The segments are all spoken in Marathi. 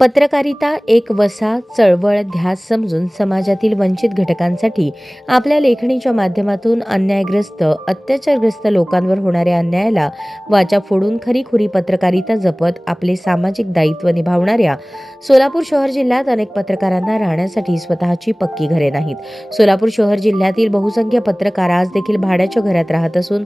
पत्रकारिता एक वसा चळवळ ध्यास समजून समाजातील वंचित घटकांसाठी आपल्या लेखणीच्या माध्यमातून अन्यायग्रस्त अत्याचारग्रस्त लोकांवर होणाऱ्या अन्यायाला वाचा फोडून खरीखुरी पत्रकारिता जपत आपले सामाजिक दायित्व निभावणाऱ्या सोलापूर शहर जिल्ह्यात अनेक पत्रकारांना राहण्यासाठी स्वतःची पक्की घरे नाहीत. सोलापूर शहर जिल्ह्यातील बहुसंख्य पत्रकार आज देखील भाड्याच्या घरात राहत असून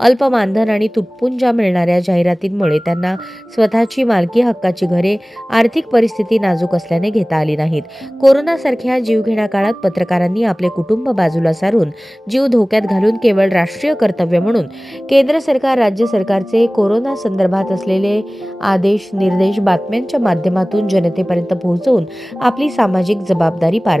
अल्प मानधन आणि तुटपुंजा मिळणाऱ्या जाहिरातींमुळे त्यांना स्वतःची मालकी हक्काची घरे आर्थिक परिस्थिती नाजूक असल्याने घेता आली नाहीत. कोरोनासारख्या जीवघेण्या काळात पत्रकारांनी आपले कुटुंब बाजूला सारून जीव धोक्यात घालून केवळ राष्ट्रीय कर्तव्य म्हणून केंद्र सरकार राज्य सरकारचे कोरोना संदर्भात असलेले आदेश निर्देश बातम्यांच्या माध्यमातून जनतेपर्यंत पोहोचवून आपली सामाजिक जबाबदारी पार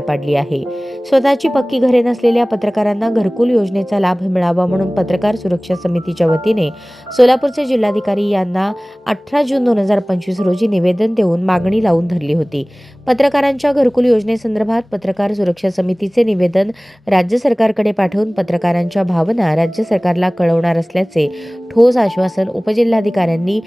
पाडली आहे. स्वतःची पक्की घरे नसलेल्या पत्रकारांना घरकुल योजनेचा लाभ मिळावा म्हणून पत्रकार सुरक्षा समितीच्या वतीने सोलापूरचे जिल्हाधिकारी यांना अठरा जून दोन हजार पंचवीस रोजी निवेदन देऊन मागणी लावून धरली होती. पत्रकारांच्या घरकुल योजनेसंदर्भात पत्रकार सुरक्षा समितीचे निवेदन राज्य सरकारकडे पाठवून पत्रकारांच्या भावना राज्य सरकारला कळवणार असल्याचे ठोस आश्वासन उपजिल्हाधिकाऱ्यांनी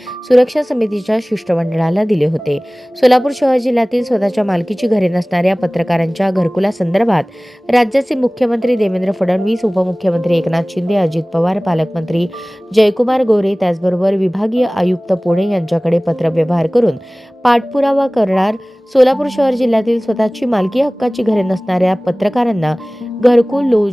सुरक्षा समितीच्या शिष्टमंडळाला दिले होते. सोलापूर शहर जिल्ह्यातील स्वतःच्या मालकीची घरे नसणाऱ्या पत्रकारांच्या घरकुलासंदर्भात राज्याचे मुख्यमंत्री देवेंद्र फडणवीस उपमुख्यमंत्री एकनाथ शिंदे अजित पवार पालकमंत्री जयकुमार गोरे त्याचबरोबर विभागीय आयुक्त पुणे यांच्याकडे पत्रव्यवहार करून पाठपुरावा करणार. सोलापूर शहर जिल्ह्यातील स्वतःची मालकी हक्काची घरे नसणाऱ्या पत्रकारांना घरकुल लो-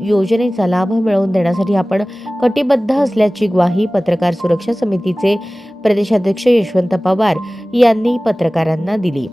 योजनेचा लाभ मिळवून देण्यासाठी आपण कटिबद्ध असल्याची ग्वाही पत्रकार सुरक्षा समितीचे प्रदेशाध्यक्ष यशवंत पवार यांनी पत्रकारांना दिली.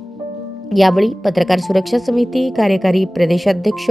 यावेळी पत्रकार सुरक्षा समिती कार्यकारी प्रदेशाध्यक्ष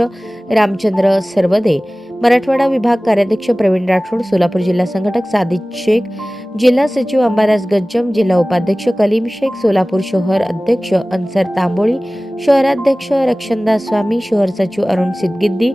रामचंद्र सरवदे मराठवाडा विभाग कार्याध्यक्ष प्रवीण राठोड सोलापूर जिल्हा संघटक सादिक शेख जिल्हा सचिव अंबादास गज्जम जिल्हा उपाध्यक्ष कलीम शेख सोलापूर शहर अध्यक्ष अन्सर तांबोळी शहराध्यक्ष रक्षनदास स्वामी शहर सचिव अरुण सिद्गिद्दी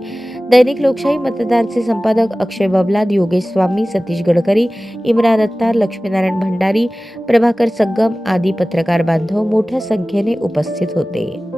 दैनिक लोकशाही मतदारचे संपादक अक्षय बबलाद योगेश स्वामी सतीश गडकरी इम्रान अत्तार लक्ष्मीनारायण भंडारी प्रभाकर सग्गम आदी पत्रकार बांधव मोठ्या संख्येने उपस्थित होते.